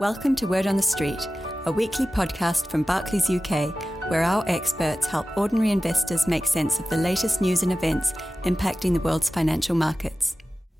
Welcome to Word on the Street, a weekly podcast from Barclays UK, where our experts help ordinary investors make sense of the latest news and events impacting the world's financial markets.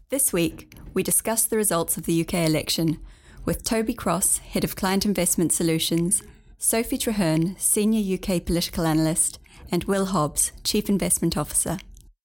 This week, we discuss the results of the UK election with Toby Cross, Head of Client Investment Solutions, Sophie Traherne, Senior UK Political Analyst, and Will Hobbs, Chief Investment Officer.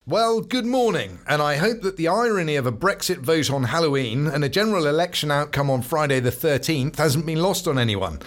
Well, good morning, and I hope that the irony of a Brexit vote on Halloween and a general election outcome on Friday the 13th hasn't been lost on anyone.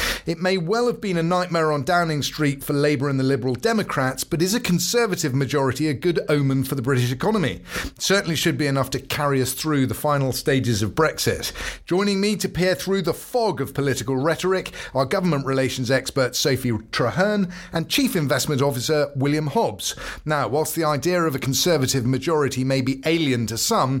It may well have been a nightmare on Downing Street for Labour and the Liberal Democrats, but is a Conservative majority a good omen for the British economy? certainly should be enough to carry us through the final stages of Brexit. Joining me to peer through the fog of political rhetoric are government relations expert Sophie Traherne and Chief Investment Officer William Hobbs. Now, whilst the idea of a Conservative majority may be alien to some,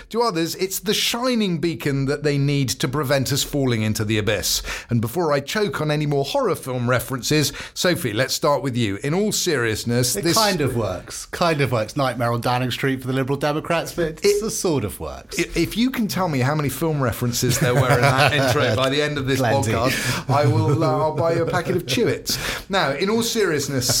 to others it's the shining beacon that they need to prevent us falling into the abyss. And before I choke on any more horror film references, Sophie, let's start with you. In all seriousness, It this kind of works. Kind of works. Nightmare on Downing Street for the Liberal Democrats, but it's It- sort of works. If you can tell me how many film references there were in that intro by the end of this Plenty. podcast, I will. Uh, I'll buy you a packet of Chewits. Now, in all seriousness,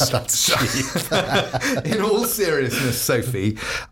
in all seriousness, Sophie,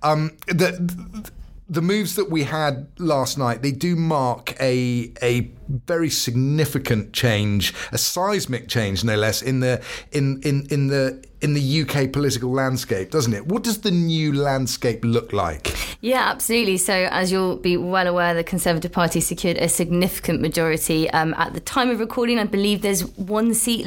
um, the. The moves that we had last night, they do mark a a very significant change, a seismic change, no less, in the in in in the in the UK political landscape, doesn't it? What does the new landscape look like? Yeah, absolutely. So, as you'll be well aware, the Conservative Party secured a significant majority. Um, at the time of recording, I believe there's one seat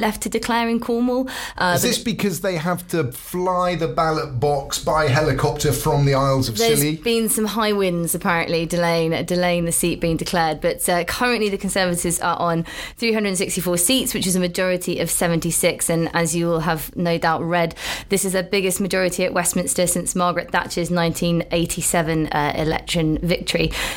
left to declare in Cornwall. Uh, Is this because they have to fly the ballot box by helicopter from the Isles of There's Scilly? There's been some high winds apparently delaying delaying the seat being declared, but uh, currently the Conservatives are on 364 seats, which is a majority of 76. And as you will have no doubt read, this is the biggest majority at Westminster since Margaret Thatcher's 1987 uh, election victory.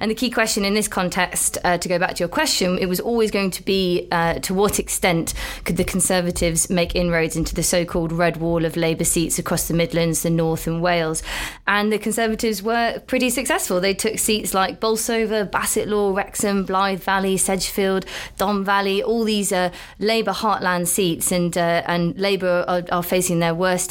And the key question in this context, uh, to go back to your question, it was always going to be uh, to what extent could the Conservatives make inroads into the so-called red wall of Labour seats across the Midlands, the North, and Wales? And the Conservatives were pretty successful. They took seats like Bolsover, Bassetlaw, Wrexham, Blyth Valley, Sedgefield, Don Valley, all these uh, Labour heartland seats, and uh, and Labour are, are facing their worst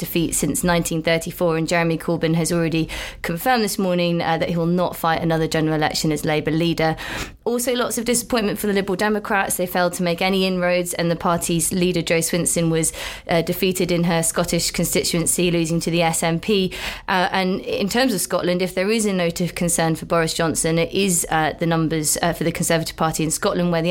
defeat since 1934. And Jeremy Corbyn has already confirmed this morning uh, that he will not fight another general election as Labour leader. Also, lots of disappointment for the Liberal Democrats. They failed to make any inroads, and the party's leader, Jo Swinson, was uh, defeated in her Scottish constituency, losing to the SNP. Uh, and in terms of Scotland, if there is a note of concern for Boris Johnson, it is uh, the numbers uh, for the Conservative Party in Scotland, where the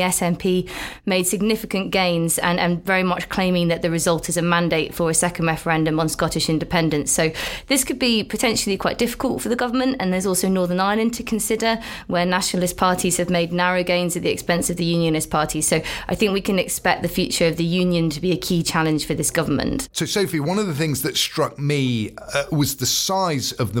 SNP made significant gains and, and very much claiming that the result is a mandate for a second referendum on Scottish independence. So this could be potentially quite difficult for the government. And there's also Northern Ireland to consider, where nationalist parties have made narrow gains at the expense of the unionist Party. So I think we can expect the future of the union to be a key challenge for this government. So, Sophie, one of the things that struck me uh, was the size of the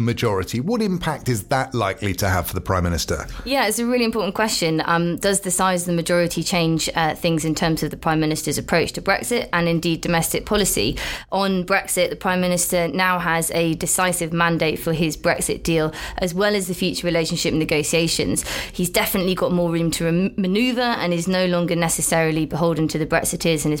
majority. What impact is that likely to have for the Prime Minister? Yeah, it's a really important question. Um, does the size of the majority change uh, things in terms of the Prime Minister's approach to Brexit and indeed domestic policy? On Brexit, the Prime Minister now has a decisive mandate for his Brexit deal as well as the future relationship negotiations. He's definitely got more room to manoeuvre and is no longer necessarily beholden to the Brexiteers and his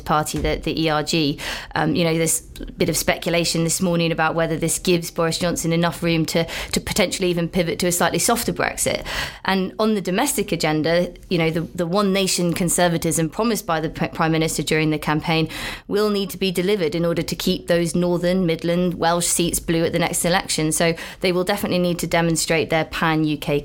party, the, the ERG. Um, you know, there's a bit of speculation this morning about whether this gives Boris Johnson enough room to, to potentially even pivot to a slightly softer Brexit. And on the domestic agenda, you know, the, the one nation conservatism promised by the Prime Minister during the campaign will need to be delivered in order to keep those Northern, Midland, Welsh seats blue at the next election. So they will definitely need to demonstrate their pan UK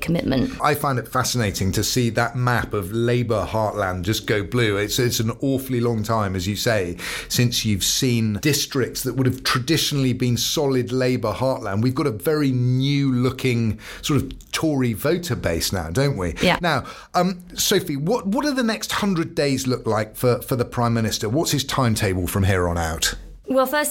commitment. I find it fascinating to see that map of Labour heartland just go blue. It's, it's an awfully long time, as you say, since you've seen districts that would have traditionally been solid Labour heartland. We've got a very new looking sort of Tory voter base now, don't we? Yeah. Now, um, Sophie, what, what do the next 100 days look like for, for the Prime Minister? What's his timetable from here on out? Well, first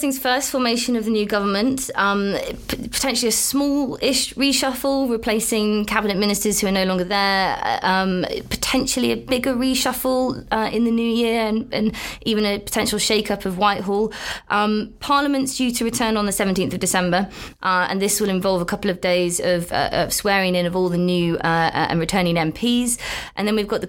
things first, formation of the new government. Um, p- potentially a small-ish reshuffle, replacing cabinet ministers who are no longer there. Um, potentially a bigger reshuffle uh, in the new year, and, and, even a potential shake-up of Whitehall. Um, Parliament's due to return on the 17th of December, uh, and this will involve a couple of days of, uh, of swearing in of all the new uh, uh, and returning MPs. And then we've got the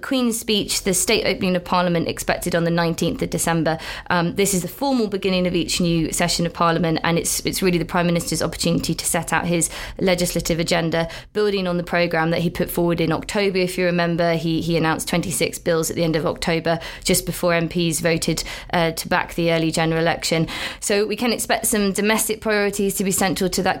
Queen's speech, the state opening of Parliament expected on the 19th of December. Um, this is the formal beginning of each new session of Parliament, and it's it's really the Prime Minister's opportunity to set out his legislative agenda, building on the programme that he put forward in October. If you remember, he he announced 26 bills at the end of October, just before MPs voted uh, to back the early general election. So we can expect some domestic priorities to be central to that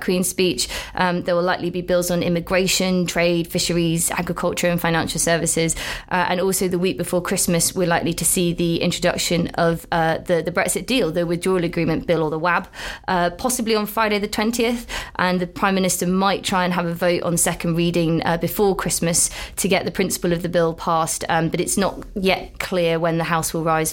Queen's speech. Um, there will likely be bills on immigration, trade, fisheries, agriculture, and financial services, uh, and also the week before Christmas, we're likely to see the introduction of uh, the the Brexit deal, the withdrawal agreement bill or the WAB, uh, possibly on Friday the 20th. And the Prime Minister might try and have a vote on second reading uh, before Christmas to get the principle of the bill passed. Um, but it's not yet clear when the House will rise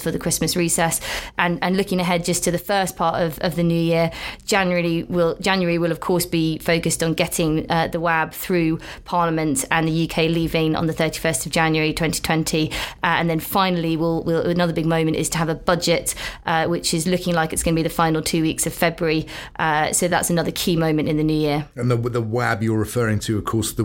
for the Christmas recess. And, and looking ahead just to the first part of, of the new year, January will January will of course be focused on getting uh, the WAB through Parliament and the UK leaving on the 31st of January 2020. Uh, and then finally, we'll, we'll, another big moment is to have a budget, uh, which is looking like it's going to be the final two weeks of February. Uh, so that's another key moment in the new year. And the, the WAB you're referring to, of course, the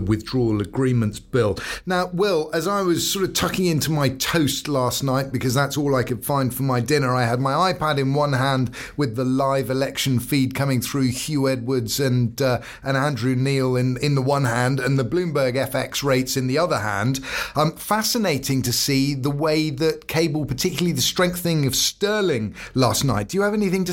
Withdrawal Agreements Bill. Now, Will, as I was sort of tucking into my toast last night, because that's all I could find for my dinner, I had my iPad in one hand with the live election feed coming through Huw Edwards and uh, and Andrew Neil in, in the one hand, and the Bloomberg FX rates in the other hand. Um, fascinating to see the way that cable, particularly the strengthening of sterling last night. Do you have anything to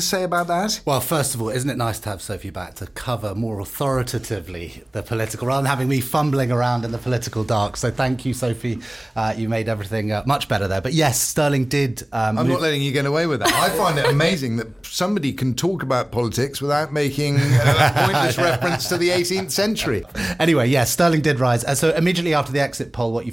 say about that? Well, first of all, isn't it nice to have Sophie back to cover more authoritatively the political rather than having me fumbling around in the political dark? So thank you, Sophie. Uh, you made everything uh, much better there. But yes, Sterling did. Um, I'm move- not letting you get away with that. I find it amazing that somebody can talk about politics without making a pointless reference to the 18th century. Anyway, yes, Sterling did rise. Uh, so immediately after the exit poll, what you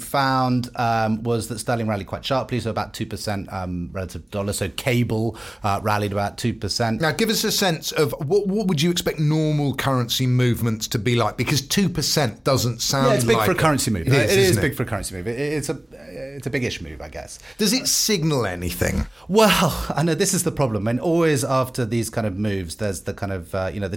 found um, was that Sterling rallied quite sharply, so about 2% um, relative to dollar. So cable uh, rallied about 2%. Now, give us a sense of what, what would you expect normal currency movements to be like? Because 2% doesn't sound yeah, it's big like for a currency move. It is, it is big it? for a currency move. It, it's a it's a big-ish move, I guess. Does it signal anything? Well, I know this is the problem. And always after these kind of moves, there's the kind of, uh, you know, the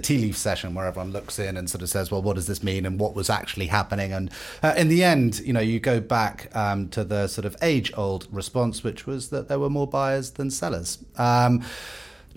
tea leaf session where everyone looks in and sort of says, well, what does this mean and what was actually happening? And uh, in the end, you know, you go back um, to the sort of age-old response, which was that there were more buyers than sellers. Um,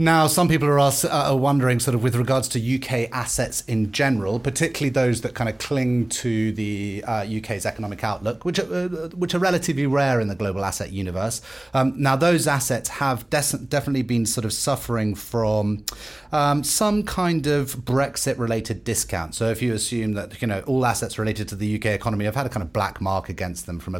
now, some people are, uh, wondering, sort of, with regards to UK assets in general, particularly those that kind of cling to the uh, UK's economic outlook, which are, uh, which are relatively rare in the global asset universe. Um, now, those assets have des- definitely been sort of suffering from um, some kind of Brexit-related discount. So, if you assume that you know all assets related to the UK economy have had a kind of black mark against them from a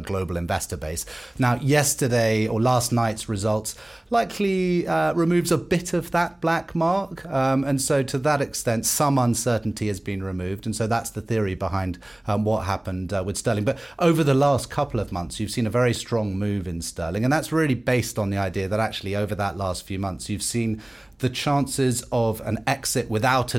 global investor base. Now, yesterday or last night's results likely uh, removes a bit of that black mark. Um, and so, to that extent, some uncertainty has been removed. And so, that's the theory behind um, what happened uh, with sterling. But over the last couple of months, you've seen a very strong move in sterling. And that's really based on the idea that actually, over that last few months, you've seen the chances of an exit without a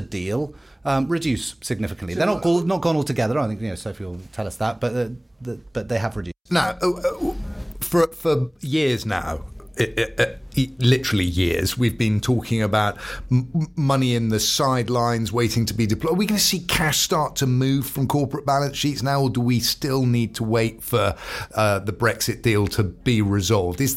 deal. Um, reduce significantly. They're not not gone altogether. I think you know Sophie will tell us that, but uh, the, but they have reduced. Now, uh, uh for for years now, it, it, literally years, we've been talking about m- money in the sidelines waiting to be deployed. Are we going to see cash start to move from corporate balance sheets now, or do we still need to wait for uh, the Brexit deal to be resolved? Is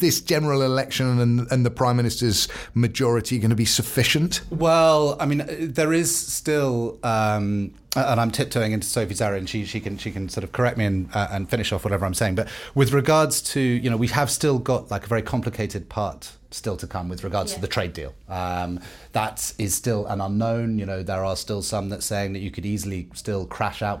this general election and, and the Prime Minister's majority going to be sufficient? Well, I mean, there is still. Um, and I'm tiptoeing into Sophie's area, and she she can she can sort of correct me and uh, and finish off whatever I'm saying. But with regards to you know we have still got like a very complicated part still to come with regards yeah. to the trade deal. Um, that is still an unknown. You know, there are still some that saying that you could easily still crash out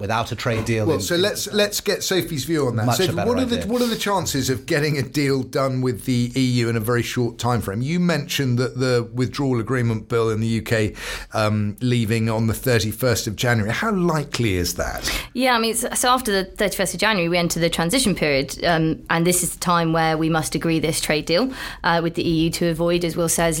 without a trade deal. Well, in, so let's let's get Sophie's view on that. Sophie, what are the what are the chances of getting a deal done with the EU in a very short time frame? You mentioned that the withdrawal agreement bill in the UK um, leaving on the 31st of January. How likely is that? Yeah, I mean, so after the 31st of January, we enter the transition period, um, and this is the time where we must agree this trade deal uh, with the EU EU to avoid, as Will says,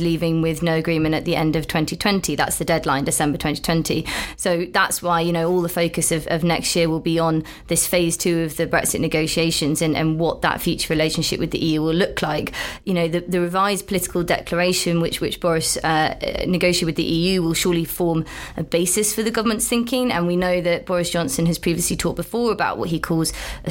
leaving with no agreement at the end of 2020. That's the deadline, December 2020. So that's why, you know, all the focus of, of next year will be on this phase two of the Brexit negotiations and, and what that future relationship with the EU will look like. You know, the, the revised political declaration, which, which Boris uh, negotiated with the EU, will surely form a basis for the government's thinking. And we know that Boris Johnson has previously talked before about what he calls a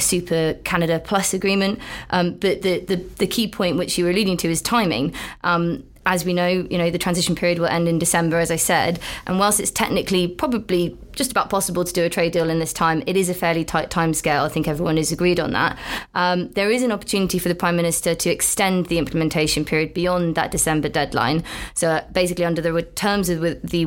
super Canada Plus agreement. Um, but the, the, the key point which you were alluding to is timing. Um, as we know, you know, the transition period will end in December, as I said. And whilst it's technically probably just about possible to do a trade deal in this time. It is a fairly tight timescale. I think everyone has agreed on that. Um, there is an opportunity for the Prime Minister to extend the implementation period beyond that December deadline. So uh, basically, under the terms of the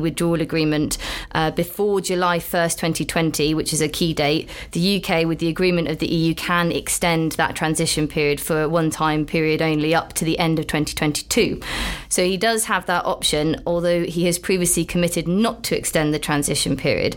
withdrawal agreement, uh, before July 1st, 2020, which is a key date, the UK, with the agreement of the EU, can extend that transition period for a one time period only up to the end of 2022. So he does have that option, although he has previously committed not to extend the transition period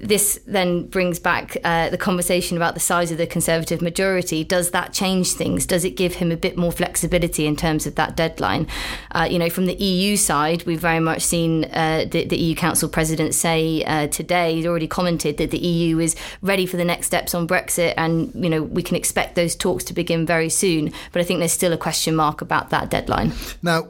this then brings back uh, the conversation about the size of the Conservative majority. Does that change things? Does it give him a bit more flexibility in terms of that deadline? Uh, you know, from the EU side, we've very much seen uh, the, the, EU Council President say uh, today, he's already commented that the EU is ready for the next steps on Brexit, and you know we can expect those talks to begin very soon. But I think there's still a question mark about that deadline. Now,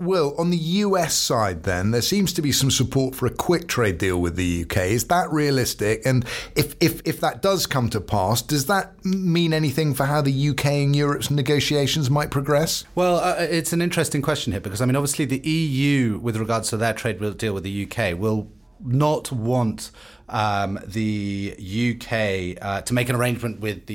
Will, on the US side, then there seems to be some support for a quick trade deal with the UK. Is that realistic? And if, if, if that does come to pass, does that mean anything for how the UK and Europe's negotiations might progress? Well, uh, it's an interesting question here because, I mean, obviously the EU, with regards to their trade deal with the UK, will not want um, the UK uh, to make an arrangement with the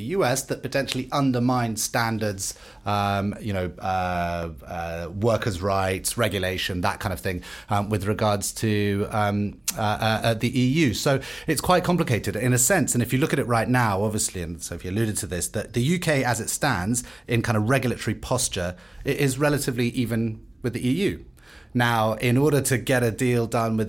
US that potentially undermines standards, um, you know, uh, uh, workers' rights, regulation, that kind of thing, um, with regards to um, uh, uh, uh, the EU. So it's quite complicated in a sense. And if you look at it right now, obviously, and Sophie alluded to this, that the UK as it stands in kind of regulatory posture is relatively even with the EU. Now, in order to get a deal done with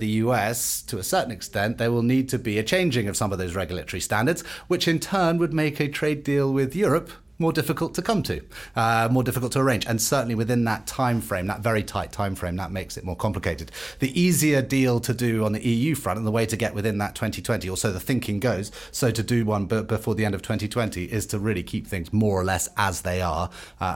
the US to a certain extent, there will need to be a changing of some of those regulatory standards, which in turn would make a trade deal with Europe more difficult to come to, uh, more difficult to arrange, and certainly within that time frame, that very tight time frame, that makes it more complicated. The easier deal to do on the EU front, and the way to get within that 2020, or so the thinking goes, so to do one b- before the end of 2020 is to really keep things more or less as they are, uh,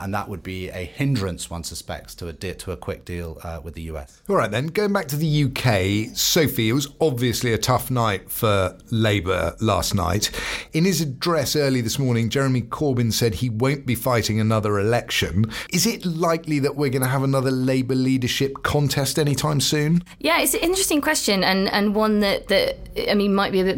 and that would be a hindrance, one suspects, to a de- to a quick deal uh, with the US. All right, then going back to the UK, Sophie, it was obviously a tough night for Labour last night. In his address early this morning, Jeremy Corbyn said said he won't be fighting another election. Is it likely that we're going to have another Labour leadership contest anytime soon? Yeah, it's an interesting question and, and one that, that, I mean, might be a bit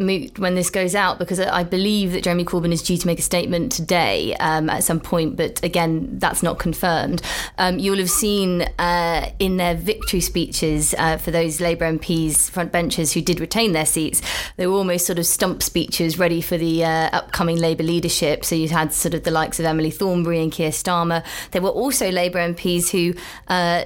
moot when this goes out because I believe that Jeremy Corbyn is due to make a statement today um, at some point, but again, that's not confirmed. Um, you'll have seen uh, in their victory speeches uh, for those Labour MPs, front benchers who did retain their seats, they were almost sort of stump speeches ready for the uh, upcoming Labour leadership. So you had sort of the likes of Emily Thornberry and Keir Starmer. There were also Labour MPs who uh,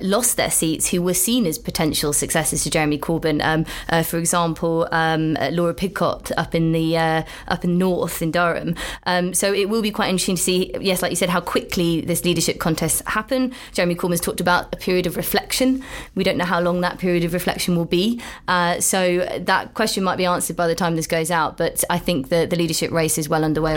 lost their seats, who were seen as potential successors to Jeremy Corbyn. Um, uh, for example, um, Laura Pidcock up in the uh, up in North in Durham. Um, so it will be quite interesting to see, yes, like you said, how quickly this leadership contest happen. Jeremy Corbyn's talked about a period of reflection. We don't know how long that period of reflection will be. Uh, so that question might be answered by the time this goes out. But I think the, the leadership race is well underway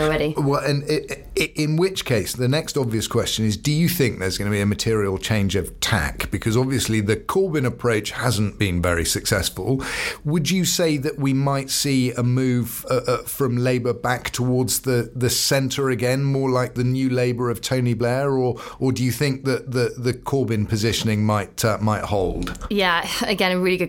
already. Well, and it, it, in which case, the next obvious question is do you think there's going to be a material change of tack? Because obviously the Corbyn approach hasn't been very successful. Would you say that we might see a move uh, uh, from Labour back towards the, the centre again, more like the new Labour of Tony Blair? Or, or do you think that the, the Corbyn positioning might, uh, might hold? Yeah, again, a really good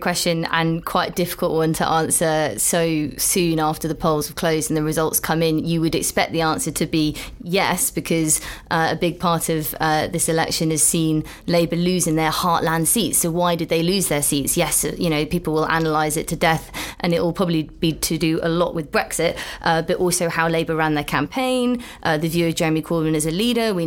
question and quite a difficult one to answer so soon after the polls have closed and the results come in. You would expect the answer to be yes, because uh, a big part of uh, this election has seen Labour losing their heartland seats. So why did they lose their seats? Yes, you know, people will analyse it to death, and it will probably be to do a lot with Brexit, uh, but also how Labour ran their campaign, uh, the view of Jeremy Corbyn as a leader. We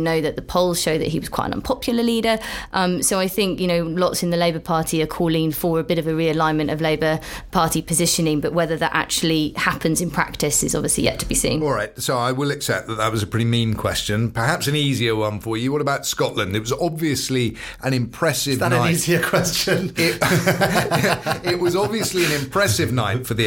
know that the polls show that he was quite an unpopular leader. Um, so I think, you know, lots in the Labour Party are calling for a bit of a realignment of Labour Party positioning, but whether that actually happens in practice is obviously yet to be seen. All right, so I will accept that that was a pretty mean question, perhaps an easier one for you. What about Scotland? It was obviously an impressive Is that night. an easier question? It, it was obviously an impressive night for the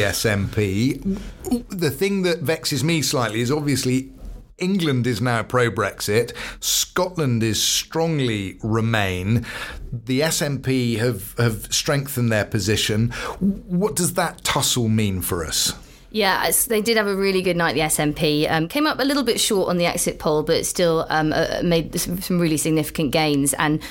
SNP. The thing that vexes me slightly is obviously England is now pro Brexit. Scotland is strongly Remain. The SNP have, have strengthened their position. What does that tussle mean for us? Yeah, they did have a really good night. The SNP um, came up a little bit short on the exit poll, but still um, uh, made some really significant gains. And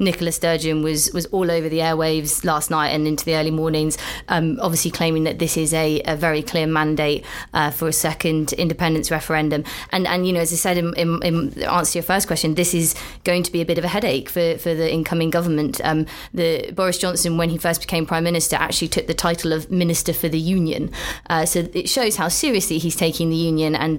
Nicola Sturgeon was was all over the airwaves last night and into the early mornings, um, obviously claiming that this is a, a very clear mandate uh, for a second independence referendum. And and you know, as I said in, in, in, answer to your first question, this is going to be a bit of a headache for, for the incoming government. Um, the Boris Johnson, when he first became prime minister, actually took the title of Minister for the Union. Uh, so it shows how seriously he's taking the union and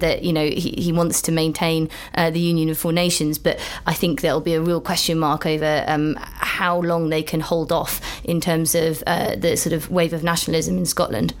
that you know he, he wants to maintain uh, the union of four nations. But I think there'll be a real question mark over um, how long they can hold off in terms of uh, the sort of wave of nationalism in Scotland.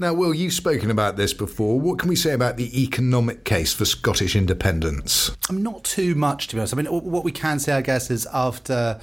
Now, Will, you've spoken about this before. What can we say about the economic case for Scottish independence? I'm not too much, to be honest. I mean, what we can say, I guess, is after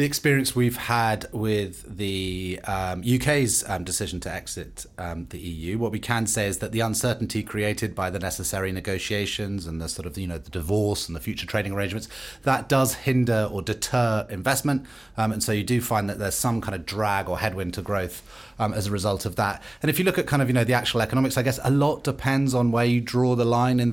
the experience we've had with the um, UK's um, decision to exit um, the EU, what we can say is that the uncertainty created by the necessary negotiations and the sort of you know the divorce and the future trading arrangements that does hinder or deter investment, um, and so you do find that there's some kind of drag or headwind to growth um, as a result of that. And if you look at kind of you know the actual economics, I guess a lot depends on where you draw the line in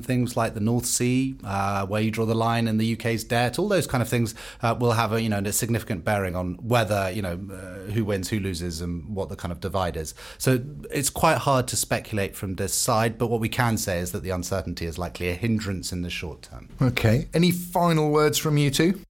things like the North Sea, uh, where you draw the line in the UK's debt. All those kind of things uh, will have a you know a significant bearing on whether you know uh, who wins, who loses, and what the kind of divide is. So it's quite hard to speculate from this side. But what we can say is that the uncertainty is likely a hindrance in the short term. Okay. Any final words from you two?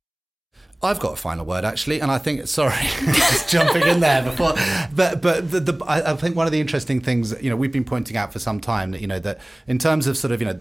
I've got a final word actually, and I think sorry, just jumping in there before, but but the, the, I, I think one of the interesting things you know we've been pointing out for some time that you know that in terms of sort of you know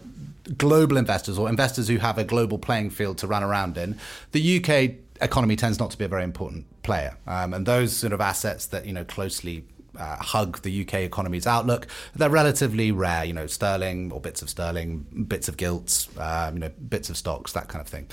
global investors or investors who have a global playing field to run around in, the UK economy tends not to be a very important player, um, and those sort of assets that you know closely uh, hug the UK economy's outlook. They're relatively rare, you know, sterling or bits of sterling, bits of gilts, um, you know, bits of stocks, that kind of thing.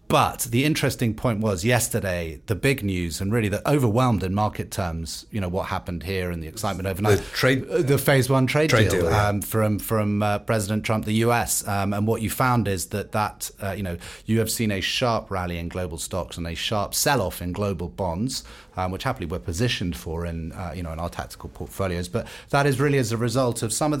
But the interesting point was yesterday, the big news and really the overwhelmed in market terms, you know, what happened here and the excitement overnight. The trade, uh, the phase one trade, trade deal, deal yeah. um, from from uh, President Trump, the US, um, and what you found is that that uh, you know you have seen a sharp rally in global stocks and a sharp sell-off in global bonds, um, which happily we're positioned for in uh, you know in our tactical portfolios. But that is really as a result of some of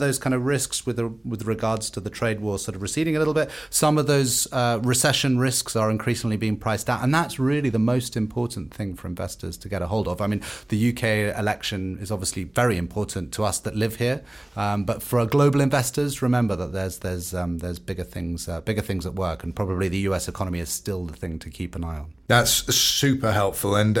those kind of risks with the, with regards to the trade war sort of receding a little bit. Some of those uh, recession risks are increasingly being priced out. And that's really the most important thing for investors to get a hold of. I mean, the UK election is obviously very important to us that live here. Um, but for our global investors, remember that there's there's um, there's bigger things uh, bigger things at work, and probably the US economy is still the thing to keep an eye on. That's super helpful, and uh,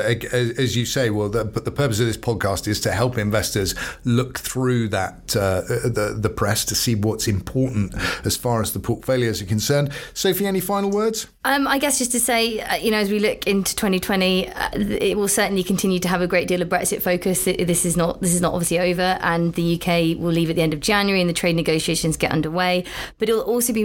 as you say, well, the, the purpose of this podcast is to help investors look through that uh, the the press to see what's important as far as the portfolios are concerned. Sophie, any final words? Um, I guess just to say, uh, you know, as we look into 2020, uh, it will certainly continue to have a great deal of Brexit focus. This is not this is not obviously over, and the UK will leave at the end of January, and the trade negotiations get underway. But it'll also be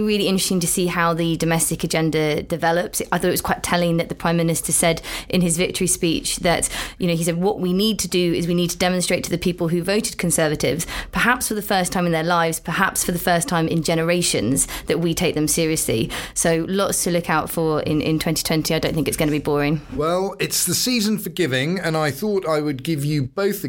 really interesting to see how the domestic agenda develops. I thought it was quite telling that the Prime Minister said in his victory speech that, you know, he said what we need to do is we need to demonstrate to the people who voted Conservatives, perhaps for the first time in their lives, perhaps for the first time in generations, that we take them seriously. So lots to look out for in, in 2020. I don't think it's going to be boring. Well, it's the season for giving, and I thought I would give you both a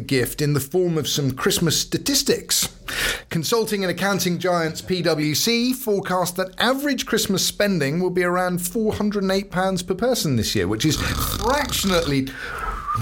gift in the form of some Christmas statistics. Consulting and accounting giants PwC forecast that average Christmas spending will be around £408 per person this year, which is fractionally.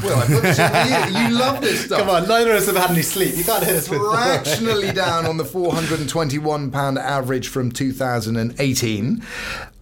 Well, I put this in you. You love this stuff. Come on, neither of us have had any sleep. You can't hit us with Fractionally down on the £421 average from 2018.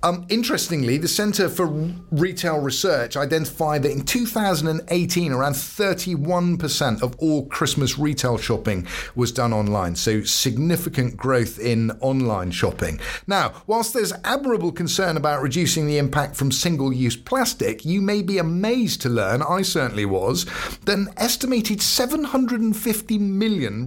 Um, interestingly, the Centre for Retail Research identified that in 2018, around 31% of all Christmas retail shopping was done online. So, significant growth in online shopping. Now, whilst there's admirable concern about reducing the impact from single use plastic, you may be amazed to learn, I certainly was, that an estimated 750 million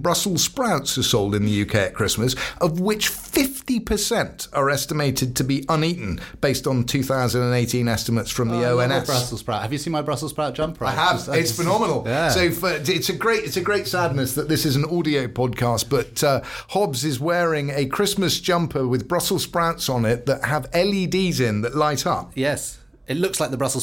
Brussels sprouts are sold in the UK at Christmas, of which 50% are estimated to be uneaten based on 2018 estimates from the Oh, I love a ONS. Brussels sprout. Have you seen my Brussels sprout jumper? I have. just- it's just- phenomenal. Yeah. So for, it's a great it's a great sadness that this is an audio podcast, but uh, Hobbs is wearing a Christmas jumper with Brussels sprouts on it that have LEDs in that light up. yes. It looks like the Brussels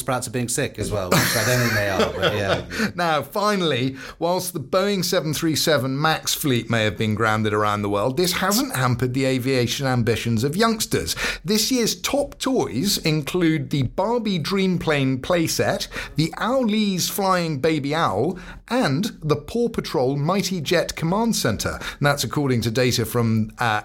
sprouts are being sick as well, which I don't think they are. But yeah. Now, finally, whilst the Boeing 737 MAX fleet may have been grounded around the world, this hasn't hampered the aviation ambitions of youngsters. This year's top toys include the Barbie Dream Plane playset, the Owleez Flying Baby Owl, and the Paw Patrol Mighty Jet Command Center. And that's according to data from uh,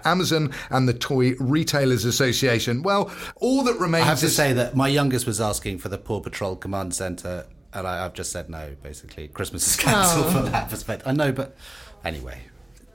Amazon and the Toy Retailers Association. Well, all that remains I have to is say that my youngest was asking for the Paw Patrol Command Centre, and I, I've just said no, basically. Christmas is cancelled from oh. that perspective. I know, but anyway.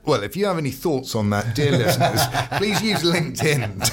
Well, if you have any thoughts on that, dear listeners, please use LinkedIn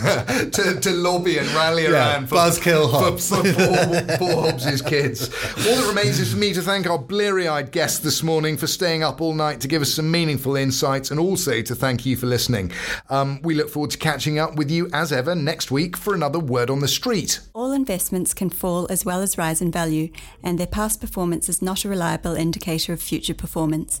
to, to, to lobby and rally Yeah, around for, buzzkill for, Hobbs. for poor, poor Hobbs' kids. All that remains is for me to thank our bleary eyed guests this morning for staying up all night to give us some meaningful insights and also to thank you for listening. Um, we look forward to catching up with you as ever next week for another Word on the Street. All investments can fall as well as rise in value, and their past performance is not a reliable indicator of future performance.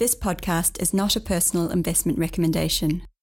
This podcast is not a personal investment recommendation.